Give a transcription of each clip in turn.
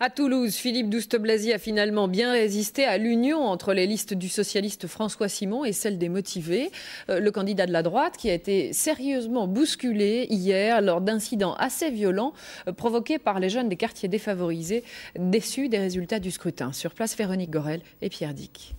À Toulouse, Philippe Douste-Blazy a finalement bien résisté à l'union entre les listes du socialiste François Simon et celle des motivés. Euh, le candidat de la droite qui a été sérieusement bousculé hier lors d'incidents assez violents euh, provoqués par les jeunes des quartiers défavorisés, déçus des résultats du scrutin. Sur place, Véronique Gorel et Pierre Dick.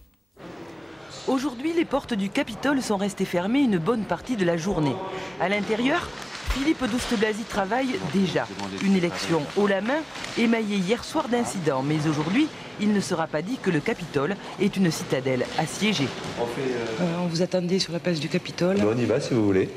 Aujourd'hui, les portes du Capitole sont restées fermées une bonne partie de la journée. À l'intérieur, Philippe Douste-Blazy travaille déjà. Une élection haut la main, émaillée hier soir d'incidents. Mais aujourd'hui, il ne sera pas dit que le Capitole est une citadelle assiégée. On, euh, on vous attendait sur la place du Capitole. on y va si vous voulez.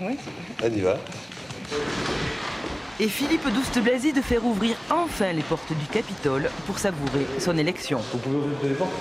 Oui. On y va. Et Philippe Douste-Blazy de faire ouvrir enfin les portes du Capitole pour savourer son élection. Vous pouvez ouvrir les portes,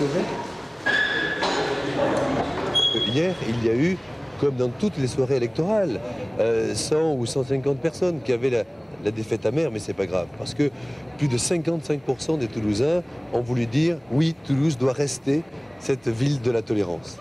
Hier, il y a eu comme dans toutes les soirées électorales, 100 euh, ou 150 personnes qui avaient la, défaite amère, mais c'est pas grave, parce que plus de 55% des Toulousains ont voulu dire oui, Toulouse doit rester cette ville de la tolérance.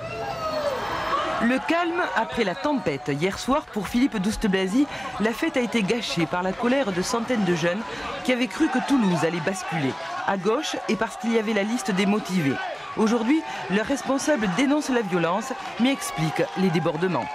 Le calme après la tempête. Hier soir, pour Philippe Douste-Blazy, la fête a été gâchée par la colère de centaines de jeunes qui avaient cru que Toulouse allait basculer. À gauche, et parce qu'il y avait la liste des motivés. Aujourd'hui, le responsable dénonce la violence, mais explique les débordements.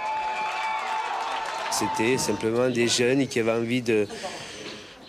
C'était simplement des jeunes qui avaient envie de,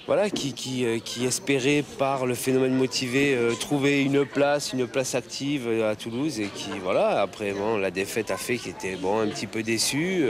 voilà, qui, qui, euh, espéraient par le phénomène motivé euh, trouver une place, une place active euh, à Toulouse et qui, voilà, après bon, la défaite a fait qu'ils étaient bon, un petit peu déçus.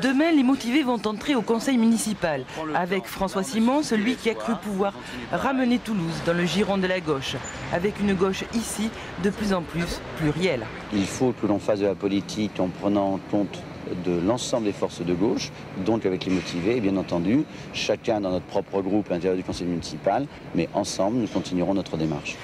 Demain, les motivés vont entrer au conseil municipal avec François Simon, celui qui a cru pouvoir ramener Toulouse dans le giron de la gauche, avec une gauche ici de plus en plus plurielle. Il faut que l'on fasse de la politique en prenant en compte de l'ensemble des forces de gauche, donc avec les motivés, et bien entendu, chacun dans notre propre groupe à l'intérieur du conseil municipal, mais ensemble, nous continuerons notre démarche.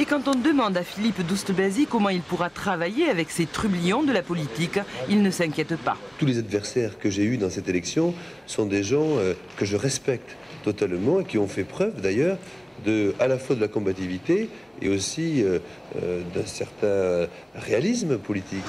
Et quand on demande à Philippe Douste-Blazy comment il pourra travailler avec ces trublions de la politique, il ne s'inquiète pas. Tous les adversaires que j'ai eus dans cette élection sont des gens euh, que je respecte totalement et qui ont fait preuve d'ailleurs de, à la fois de la combativité et aussi euh, euh, d'un certain réalisme politique.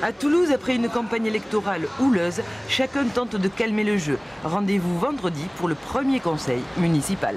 À Toulouse, après une campagne électorale houleuse, chacun tente de calmer le jeu. Rendez-vous vendredi pour le premier conseil municipal.